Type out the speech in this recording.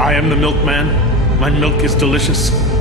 I am the milkman. My milk is delicious.